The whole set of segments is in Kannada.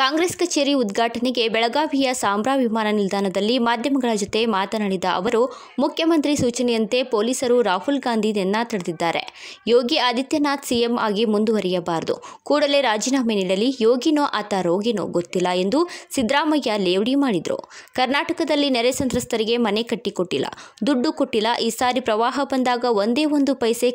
ಕಾಂಗ್ರೆಸ್ ಕಚೇರಿ ಉದ್ಘಾಟನೆಗೆ ಬೆಳಗಾವಿಯ ಸಾಂಬ್ರಾ ವಿಮಾನ ನಿಲ್ದಾಣದಲ್ಲಿ ಮಾಧ್ಯಮಗಳ ಜೊತೆ ಮಾತನಾಡಿದ ಅವರು, ಮುಖ್ಯಮಂತ್ರಿ ಸೂಚನೆಯಂತೆ ಪೊಲೀಸರು ರಾಹುಲ್ ಗಾಂಧಿ ನೆನ್ನ ತಡೆದಿದ್ದಾರೆ. ಯೋಗಿ ಆದಿತ್ಯನಾಥ್ ಸಿಎಂ ಆಗಿ ಮುಂದುವರಿಯಬಾರದು. ಕೂಡಲೇ ರಾಜೀನಾಮೆ ನೀಡಲಿ, ಯೋಗಿನೋ ಆತ ರೋಗಿನೋ ಗೊತ್ತಿಲ್ಲ ಎಂದು ಸಿದ್ದರಾಮಯ್ಯ ಲೇವಡಿ ಮಾಡಿದರು. ಕರ್ನಾಟಕದಲ್ಲಿ ನೆರೆ ಸಂತ್ರಸ್ತರಿಗೆ ಮನೆ ಕಟ್ಟಿಕೊಟ್ಟಿಲ್ಲ. ದುಡ್ಡು ಕೊಟ್ಟಿಲ್ಲ, ಈ ಸಾರಿ ಪ್ರವಾಹ ಬಂದಾಗ ಒಂದೇ ಒಂದು ಪೈಸೆ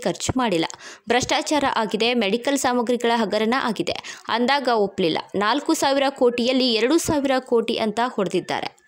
ಖರ್ಚು ಮಾಡಿಲ್ಲ. ಭ್ರಷ್ಟಾಚಾರ ಆಗಿದೆ, ಮೆಡಿಕಲ್ ಸಾಮಗ್ರಿಗಳ ಹಗರಣ ಆಗಿದೆ. ಅಂದಾಗ ಒಪ್ಪಲಿಲ್ಲ ನಾಲ್ಕು ಕೋಟಿಯಲ್ಲಿ ಎರಡು ಸಾವಿರ ಕೋಟಿ ಅಂತ ಹೊಡೆದಿದ್ದಾರೆ.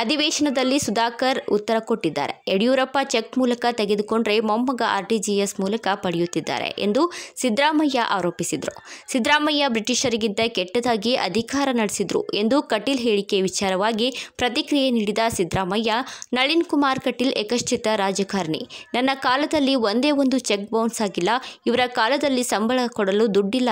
ಅಧಿವೇಶನದಲ್ಲಿ ಸುಧಾಕರ್ ಉತ್ತರ ಕೊಟ್ಟಿದ್ದಾರೆ. ಯಡಿಯೂರಪ್ಪ ಚೆಕ್ ಮೂಲಕ ತೆಗೆದುಕೊಂಡ್ರೆ ಮೊಮ್ಮಗ ಆರ್ಟಿಜಿಎಸ್ ಮೂಲಕ ಪಡೆಯುತ್ತಿದ್ದಾರೆ ಎಂದು ಸಿದ್ದರಾಮಯ್ಯ ಆರೋಪಿಸಿದರು. ಸಿದ್ದರಾಮಯ್ಯ ಬ್ರಿಟಿಷರಿಗಿಂತ ಕೆಟ್ಟದಾಗಿ ಅಧಿಕಾರ ನಡೆಸಿದ್ರು ಎಂದು ಕಟೀಲ್ ಹೇಳಿಕೆ ವಿಚಾರವಾಗಿ ಪ್ರತಿಕ್ರಿಯೆ ನೀಡಿದ ಸಿದ್ದರಾಮಯ್ಯ, ನಳಿನ್ ಕುಮಾರ್ ಕಟೀಲ್ ಏಕಶ್ಚಿತ ರಾಜಕಾರಣಿ. ನನ್ನ ಕಾಲದಲ್ಲಿ ಒಂದೇ ಒಂದು ಚೆಕ್ ಬೌನ್ಸ್ ಆಗಿಲ್ಲ, ಇವರ ಕಾಲದಲ್ಲಿ ಸಂಬಳ ಕೊಡಲು ದುಡ್ಡಿಲ್ಲ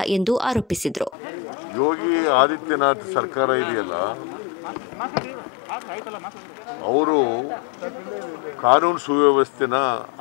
ಎಂದು ಆರೋಪಿಸಿದರು. ಯೋಗಿ ಆದಿತ್ಯನಾಥ್ ಸರ್ಕಾರ ಇದೆಯಲ್ಲ? ಅವರು ಕಾನೂನು ಸುವ್ಯವಸ್ಥೆನ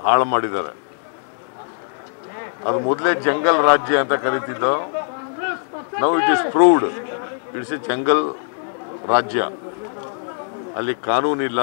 ಹಾಳು ಮಾಡಿದ್ದಾರೆ. ಅದು ಮೊದಲೇ ಜಂಗಲ್ ರಾಜ್ಯ ಅಂತ ಕರಿತಿದ್ದ ನಾವು it is proved it's a jungle rajya. ಅಲ್ಲಿ ಕಾನೂನಿಲ್ಲ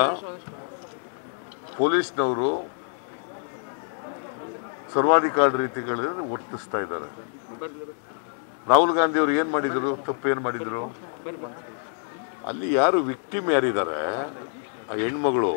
ಪೊಲೀಸ್ನವರು ಸರ್ವಾಧಿಕಾರಿ ರೀತಿಗಳಲ್ಲಿ ವರ್ತಿಸ್ತಾ ಇದ್ದಾರೆ. ರಾಹುಲ್ ಗಾಂಧಿ ಅವರು ಏನು ಮಾಡಿದರು? ತಪ್ಪು ಏನು ಮಾಡಿದರು? ಅಲ್ಲಿ ಯಾರು ವಿಕ್ಟಿಮ್ ಯಾರಿದ್ದಾರೆ? ಆ ಹೆಣ್ಮಗಳು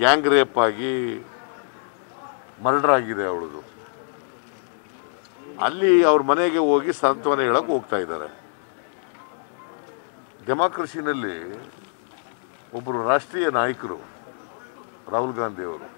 ಗ್ಯಾಂಗ್ ರೇಪ್ ಆಗಿ ಮರ್ಡರ್ ಆಗಿದೆ ಅವಳದು. ಅಲ್ಲಿ ಅವ್ರ ಮನೆಗೆ ಹೋಗಿ ಸಾಂತ್ವನ ಹೇಳಕ್ಕೆ ಹೋಗ್ತಾ ಇದ್ದಾರೆ. ಡೆಮಾಕ್ರಸಿನಲ್ಲಿ ಒಬ್ಬರು ರಾಷ್ಟ್ರೀಯ ನಾಯಕರು ರಾಹುಲ್ ಗಾಂಧಿ ಅವರು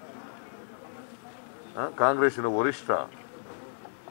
ಕಾಂಗ್ರೆಸ್ಸಿನ ವರಿಷ್ಠ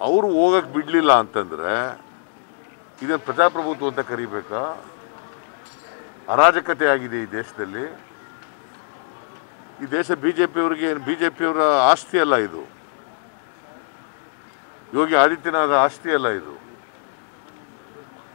ಅವರು ಹೋಗಕ್ಕೆ ಬಿಡಲಿಲ್ಲ ಅಂತಂದ್ರೆ ಇದನ್ನು ಪ್ರಜಾಪ್ರಭುತ್ವ ಅಂತ ಕರಿಬೇಕಾ? ಅರಾಜಕತೆ ಆಗಿದೆ ಈ ದೇಶದಲ್ಲಿ. ಈ ದೇಶ ಬಿ ಜೆ ಪಿಯವರಿಗೆ ಬಿ ಜೆ ಪಿಯವರ ಆಸ್ತಿ ಅಲ್ಲ ಇದು. ಯೋಗಿ ಆದಿತ್ಯನಾಥ ಆಸ್ತಿ ಅಲ್ಲ ಇದು.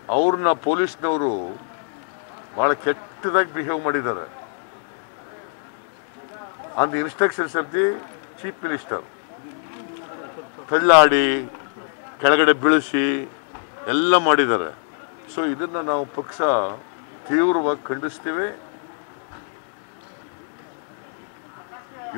ಅವ್ರನ್ನ ಪೊಲೀಸ್ನವರು ಭಾಳ ಕೆಟ್ಟದಾಗಿ ಬಿಹೇವ್ ಮಾಡಿದ್ದಾರೆ. On instructions of the chief minister ತಳ್ಳಾಡಿ, ಕೆಳಗಡೆ ಬೀಳಿಸಿ ಎಲ್ಲ ಮಾಡಿದ್ದಾರೆ. ಸೊ ಇದನ್ನು ನಾವು ಪಕ್ಷ ತೀವ್ರವಾಗಿ ಖಂಡಿಸ್ತೀವಿ.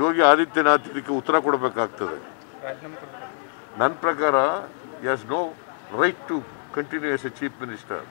ಯೋಗಿ ಆದಿತ್ಯನಾಥ್ ಇದಕ್ಕೆ ಉತ್ತರ ಕೊಡಬೇಕಾಗ್ತದೆ. ನನ್ನ ಪ್ರಕಾರ has no right to continue as a chief minister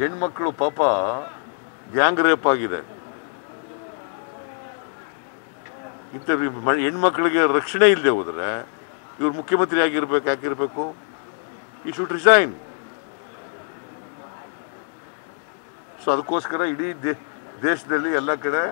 ಹೆಣ್ಮಕ್ಳು ಪಾಪ ಗ್ಯಾಂಗ್ ರೇಪ್ ಆಗಿದೆ. ಇಂಥ ಹೆಣ್ಮಕ್ಳಿಗೆ ರಕ್ಷಣೆ ಇಲ್ಲದೆ ಹೋದರೆ ಇವ್ರು ಮುಖ್ಯಮಂತ್ರಿ ಆಗಿರ್ಬೇಕು, ಯಾಕಿರಬೇಕು? ಈ ಶುಡ್ ರಿಸೈನ್ ಸೊ ಅದಕ್ಕೋಸ್ಕರ ಇಡೀ ದೇಶದಲ್ಲಿ ಎಲ್ಲ ಕಡೆ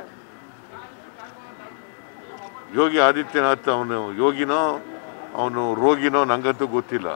ಯೋಗಿ ಆದಿತ್ಯನಾಥ್ ಅವನು, ಯೋಗಿನೋ, ಅವನು ರೋಗಿನೋ ನನಗಂತೂ ಗೊತ್ತಿಲ್ಲ.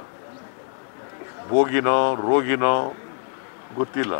ಭೋಗಿನೋ, ರೋಗಿನೋ ಗೊತ್ತಿಲ್ಲ.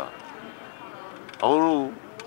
ಅವನು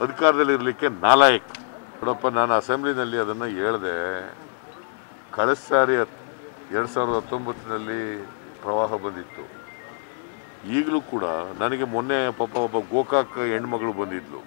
ಅಧಿಕಾರದಲ್ಲಿರಲಿಕ್ಕೆ ನಾಲಾಯಕ್. ನೋಡಪ್ಪ, ನಾನು ಅಸೆಂಬ್ಲಿನಲ್ಲಿ ಅದನ್ನು ಹೇಳಿದೆ ಕಳೆದ ಸಾರಿ ಎರಡು ಸಾವಿರದ ಹತ್ತೊಂಬತ್ತಿನಲ್ಲಿ ಪ್ರವಾಹ ಬಂದಿತ್ತು. ಈಗಲೂ ಕೂಡ ನನಗೆ ಮೊನ್ನೆ ಪಾಪ ಒಬ್ಬ ಗೋಕಾಕ್ ಹೆಣ್ಮಗಳು ಬಂದಿದ್ಲು.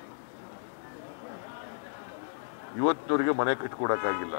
ಇವತ್ತಿನವರಿಗೆ ಮನೆ ಕಟ್ಕೊಡಕ್ಕಾಗಿಲ್ಲ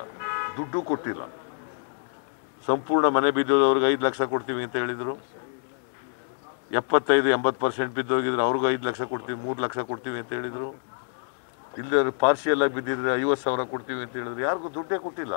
ದುಡ್ಡು ಕೊಟ್ಟಿಲ್ಲ. ಸಂಪೂರ್ಣ ಮನೆ ಬಿದ್ದೋದವ್ರಿಗೆ ಐದು ಲಕ್ಷ ಕೊಡ್ತೀವಿ ಅಂತ ಹೇಳಿದರು. ಎಪ್ಪತ್ತೈದು, ಎಂಬತ್ತು ಪರ್ಸೆಂಟ್ ಬಿದ್ದೋಗಿದ್ರೆ ಅವ್ರಿಗೂ ಐದು ಲಕ್ಷ ಕೊಡ್ತೀವಿ, ಮೂರು ಲಕ್ಷ ಕೊಡ್ತೀವಿ ಅಂತ ಹೇಳಿದರು. ಇಲ್ಲಿ ಪಾರ್ಷಿಯಲ್ ಆಗಿ ಬಿದ್ದಿದ್ರೆ ಐವತ್ತು ಸಾವಿರ ಕೊಡ್ತೀವಿ ಅಂತ ಹೇಳಿದ್ರು. ಯಾರಿಗೂ ದುಡ್ಡೇ ಕೊಟ್ಟಿಲ್ಲ.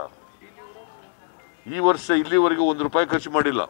ಈ ವರ್ಷ ಇಲ್ಲಿವರೆಗೆ ಒಂದು ರೂಪಾಯಿ ಖರ್ಚು ಮಾಡಿಲ್ಲ.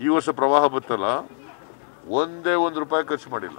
ಈ ವರ್ಷ ಪ್ರವಾಹ ಬತ್ತಲ್ಲ. ಒಂದೇ ಒಂದು ರೂಪಾಯಿ ಖರ್ಚು ಮಾಡಿಲ್ಲ.